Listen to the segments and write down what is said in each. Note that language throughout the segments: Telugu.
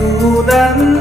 孤单。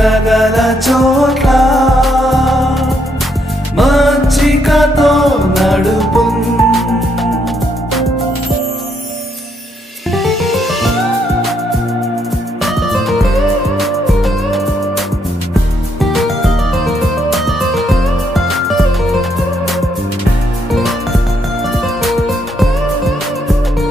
పచ్చిక గల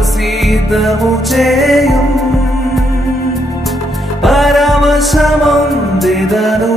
ప్రభు సీతము చేయు పరవశమందిదను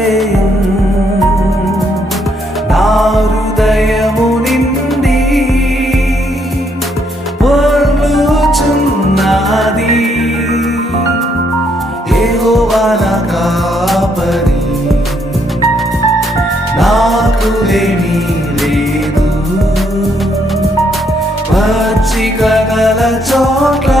గల చోట్ల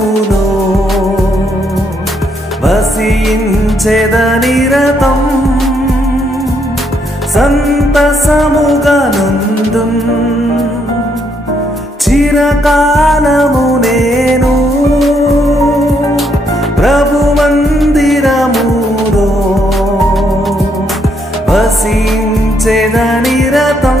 వసించెదనిరతం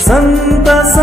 సంతసముగనందం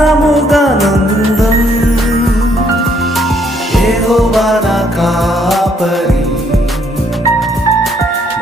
యెహోవా కాపరి.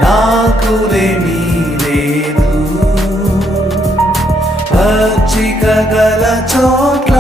నాకులేమీ లేదు. పచ్చిక గల చోట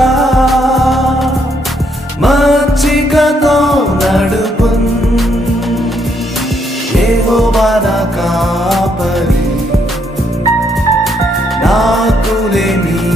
మన కాపరి. నాకులేమీ